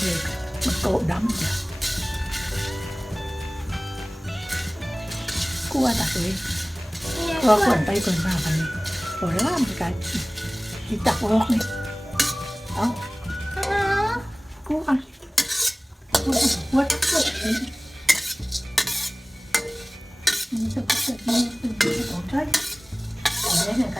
นหวายอันเด็กมันโตดำจ้ะกลัวตักเลยเนี่ยพอขวนไปขวนมาพันนี้พอแล้วมันกลา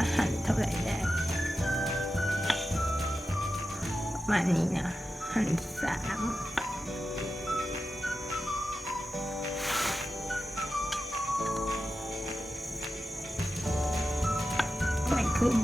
ว่าหั่นเท่าไหร่ได้ประมาณนี้นะหั่นสามไม่ขึ้น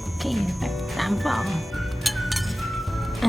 โอเคแบบสามฟอง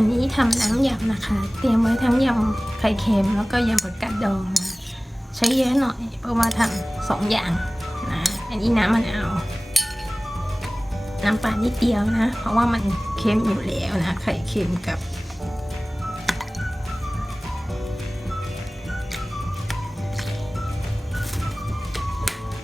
นนี้ทำน้ำยำนะคะ เตรียมไว้ทั้งยำไข่เค็มแล้วก็ยำผักกาดดองนะใช้เยอะหน่อยเพราะว่าทำสองอย่างนะอันนี้น้ำมะนาวน้ำปลานิดเดียวนะ เพราะว่ามันเค็มอยู่แล้วนะ ไข่เค็มกับ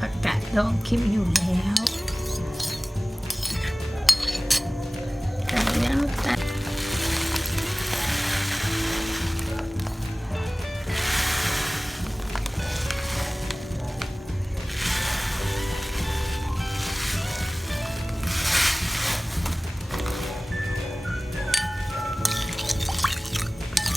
ผักกาดดองเค็มอยู่แล้ว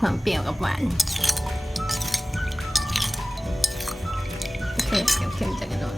ความเปรี้ยวกับหวานโอเคเดี๋ยวเค็มจะกระโดด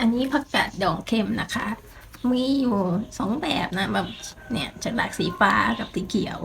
อันนี้ผักกาดดองเค็มนะคะ มีอยู่สองแบบนะแบบเนี่ยฉลากสีฟ้ากับสีเขียว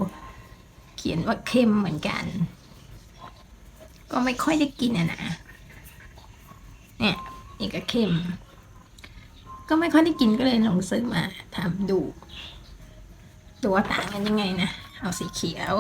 เขียนว่าเค็มเหมือนกัน ก็ไม่ค่อยได้กินอะนะเนี่ยนี่ก็เค็มก็ไม่ค่อยได้กินก็เลยลองซื้อมาทำดูดูว่าต่างกันยังไงนะเอาสีเขียว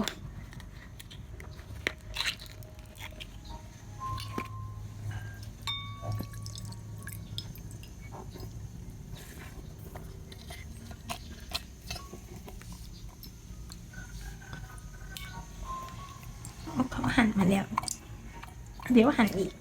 เดี๋ยวหันอีก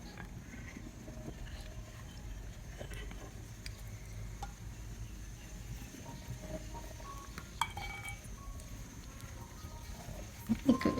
นี่คือ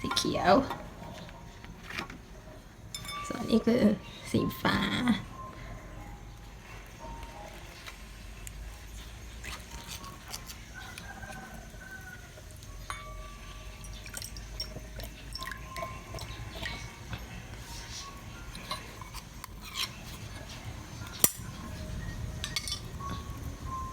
สีเขียว ส่วนนี้คือ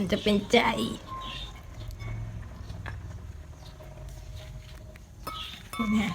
มันจะเป็นใจ นะ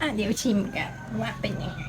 อะเดี๋ยวชิมกันว่าเป็นยังไง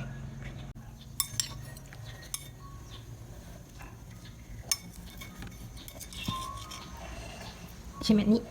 ชิมอันนี้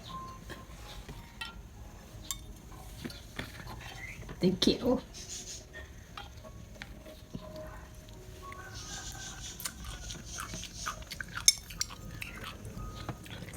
สีเขียว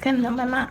เค็มน้ำมันมาก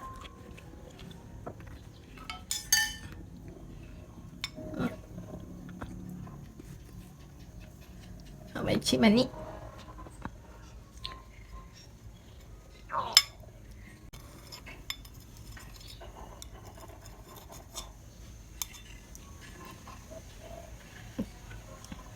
เอาไปชิมอันนี้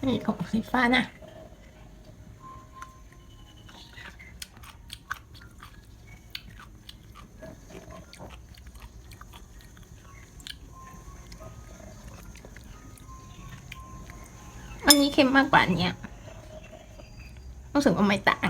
นี่ของสีฟ้านะ นี้เค็มมากกว่านเนี้ยรู้สึกว่าไม่ต่าง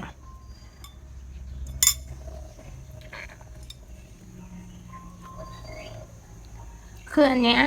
คืออันเนี้ย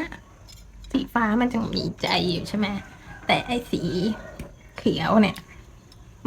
สีฟ้ามันจะมีใจอยู่ใช่ไหมแต่ไอ้สีเขียวเนี่ย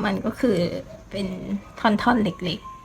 มันก็คือเป็นท่อนๆเล็กๆ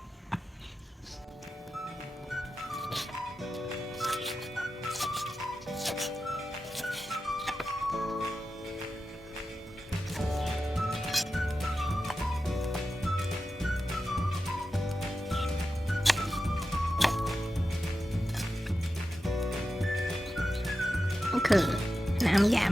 ำยำ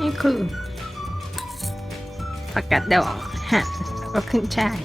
นี่คือผักกาดดองหั่นแล้วก็ขึ้นช่าย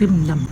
ไ